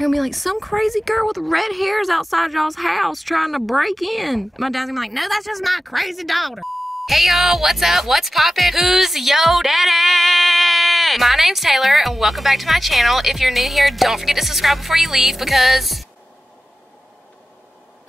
Gonna be like some crazy girl with red hairs outside y'all's house trying to break in. My dad's gonna be like, no, that's just my crazy daughter. Hey y'all, what's up? What's poppin'? Who's yo daddy? My name's Taylor and welcome back to my channel. If you're new here, don't forget to subscribe before you leave because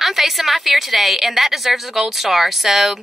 I'm facing my fear today and that deserves a gold star, so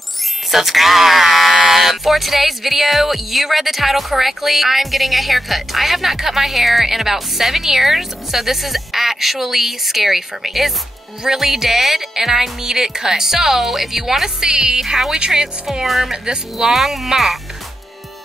subscribe! For today's video, you read the title correctly. I'm getting a haircut. I have not cut my hair in about seven years, so this is actually scary for me. It's really dead and I need it cut. So if you wanna see how we transform this long mop,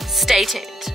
stay tuned.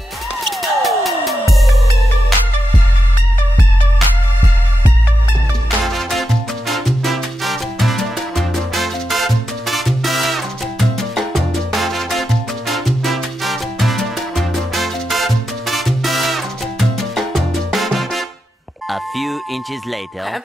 A few inches later. Okay.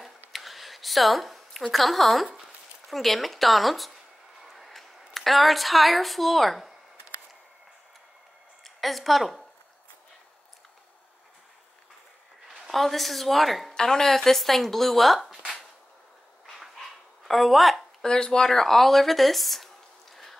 So, we come home from getting McDonald's, and our entire floor is puddle. All this is water. I don't know if this thing blew up or what, there's water all over this,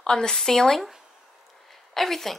on the ceiling, everything.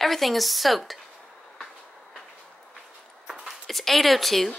Everything is soaked. It's 802.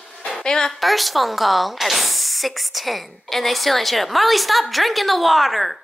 Made my first phone call at 610. And they still ain't shut up. Marley, stop drinking the water!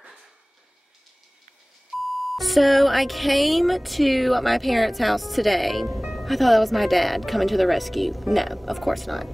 So I came to my parents' house today. I thought that was my dad coming to the rescue. No, of course not.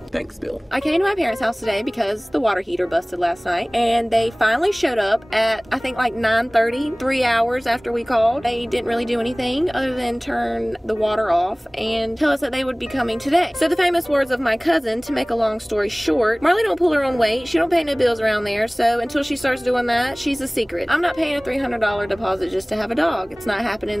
Thanks, Bill. I came to my parents' house today because the water heater busted last night, and they finally showed up at I think like 9:30, three hours after we called. They didn't really do anything other than turn the water off and tell us that they would be coming today. So the famous words of my cousin, to make a long story short, Marley don't pull her own weight. She don't pay no bills around there. So until she starts doing that, she's a secret. I'm not paying a $300 deposit just to have a dog. It's not happening.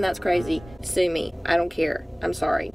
That's crazy. Sue me. I don't care. I'm sorry.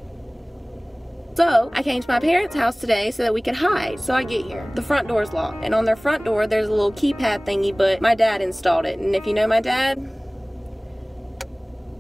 So I came to my parents' house today so that we could hide. So I get here. The front door's locked. And on their front door, there's a little keypad thingy, but my dad installed it. And if you know my dad,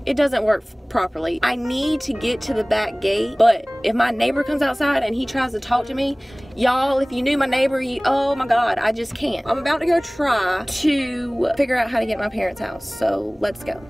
it doesn't work properly. I need to get to the back gate, but if my neighbor comes outside and he tries to talk to me, y'all, if you knew my neighbor, you, oh my God, I just can't. I'm about to go try to figure out how to get my parents' house. So let's go.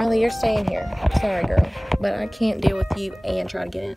Marley, you're staying here. Sorry, girl, but I can't deal with you and try to get in.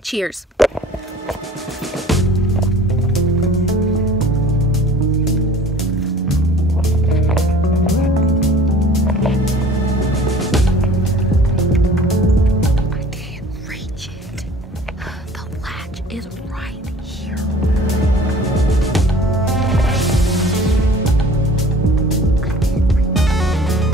Cheers.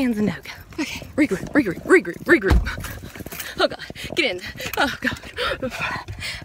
Plan's a no-go. Okay, regroup, regroup, regroup, regroup. Oh God, get in. Oh God.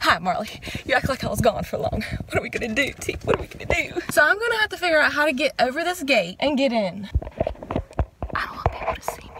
Hi, Marley. You act like I was gone for long. What are we gonna do, T? What are we gonna do? So I'm gonna have to figure out how to get over this gate and get in. I don't want people to see me.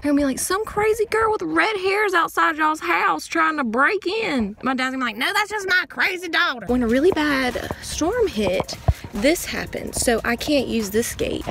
They're gonna be like, some crazy girl with red hairs outside y'all's house trying to break in. My dad's gonna be like, no, that's just my crazy daughter. When a really bad storm hit, this happened. So I can't use this gate.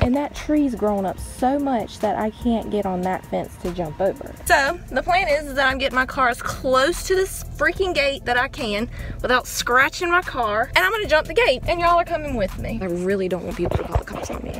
And that tree's grown up so much that I can't get on that fence to jump over. So the plan is, that I'm getting my car as close to this freaking gate that I can without scratching my car. And I'm gonna jump the gate and y'all are coming with me. I really don't want people to call the cops on me.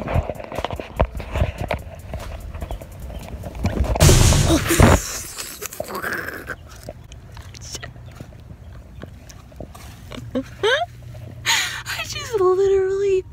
I just literally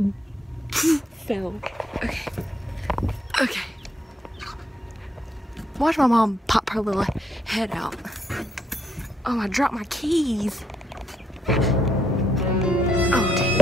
fell. Okay. Okay. Watch my mom pop her little head out. Oh, I dropped my keys. Oh, dang.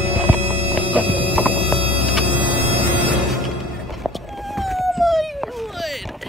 Oh my god.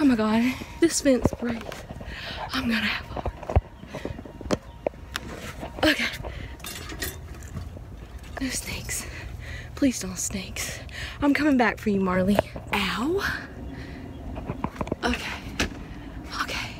Oh my god. This fence breaks. I'm gonna have a heart. Okay. No snakes. Please don't snakes. I'm coming back for you, Marley. Ow. Okay. Okay.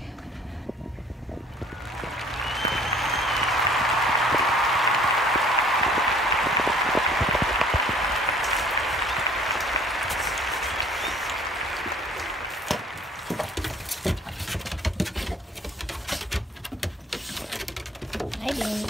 Hi, Beanie.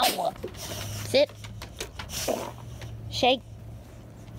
Ow. Sit. Shake.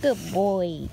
Good boy.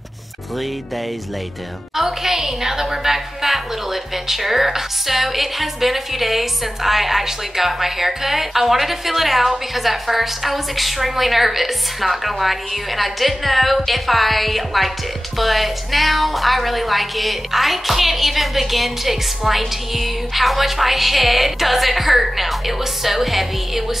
Three days later. Okay, now that we're back from that little adventure, so it has been a few days since I actually got my hair cut. I wanted to fill it out because at first I was extremely nervous, not gonna lie to you, and I didn't know if I liked it. But now I really like it. I can't even begin to explain to you how much my head doesn't hurt now. It was so heavy, it was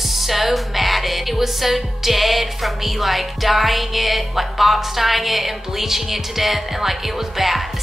so matted, it was so dead from me like dyeing it, like box dyeing it and bleaching it to death, and like it was bad.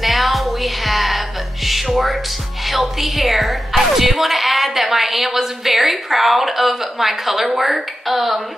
Now we have short, healthy hair. I do want to add that my aunt was very proud of my color work. Um,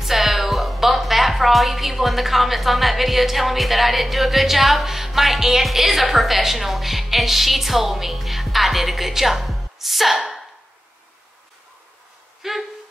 so bump that for all you people in the comments on that video telling me that I didn't do a good job. My aunt is a professional and she told me I did a good job. So.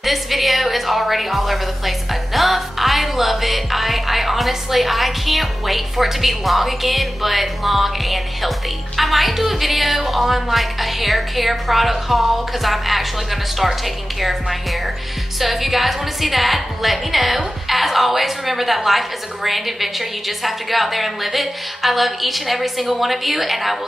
This video is already all over the place enough. I love it. I, I honestly, I can't wait for it to be long again, but long and healthy. I might do a video on like a hair care product haul because I'm actually gonna start taking care of my hair. So if you guys wanna see that, let me know. As always, remember that life is a grand adventure. You just have to go out there and live it. I love each and every single one of you and I will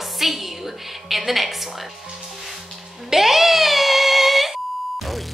see you in the next one. Bye!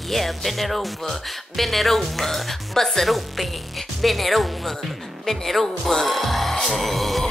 Yeah. Bend it over. Bend it over. Bust it open. Bend it over. Bend it over.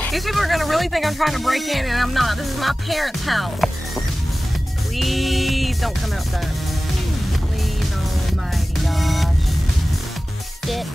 These people are gonna really think I'm trying to break in and I'm not. This is my parents' house. Please don't come outside. Please, almighty gosh. Sit.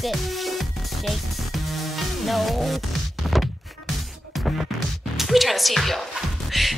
Sit. Shake. No. Let me turn this TV off.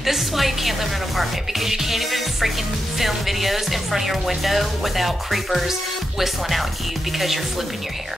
This is why you can't live in an apartment because you can't even freaking film videos in front of your window without creepers whistling out at you because you're flipping your hair.